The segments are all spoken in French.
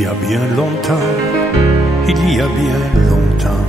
Il y a bien longtemps, il y a bien longtemps,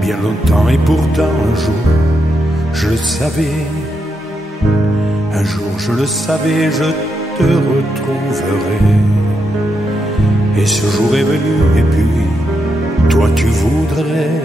bien longtemps et pourtant un jour, je le savais, un jour je le savais, je te retrouverai. Et ce jour est venu et puis, toi tu voudrais,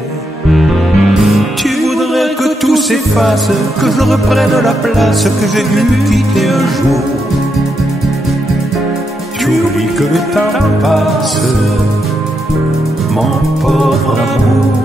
tu voudrais que tout s'efface, que je reprenne la place que j'ai dû quitter un jour. Tu oublies que le temps passe, mon pauvre amour.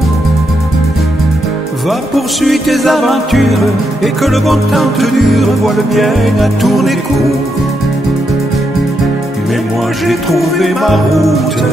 Va poursuivre tes aventures et que le bon temps te dure, vois le mien à tourner court. Mais moi j'ai trouvé ma route,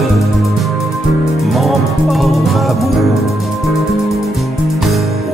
mon pauvre amour.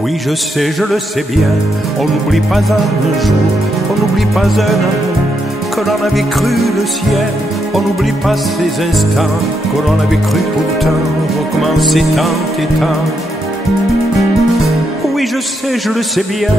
Oui, je sais, je le sais bien, on n'oublie pas un jour, on n'oublie pas un que l'on avait cru le ciel. On n'oublie pas ces instants que l'on avait cru pourtant recommencer tant et tant. Oui, je sais, je le sais bien,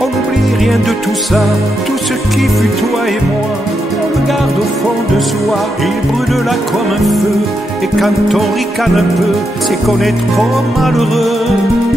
on n'oublie rien de tout ça, tout ce qui fut toi et moi. On le garde au fond de soi, il brûle là comme un feu, et quand on ricane un peu, c'est qu'on est trop malheureux.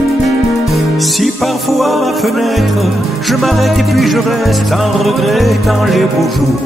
Si parfois à ma fenêtre, je m'arrête et puis je reste en regrettant les beaux jours.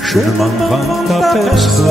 Je m'en vante à personne,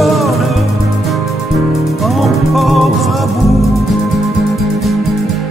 mon pauvre amour.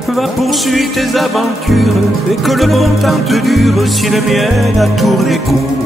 Va poursuivre tes aventures et que le bon temps te dure si le mien a tourné court.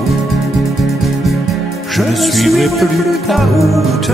Je ne suivrai plus ta route,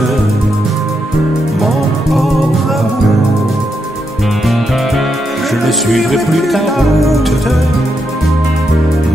ne suivrai plus ta route,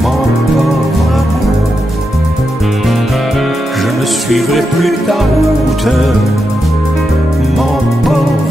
mon pauvre amour. Je ne suivrai plus ta route, mon pauvre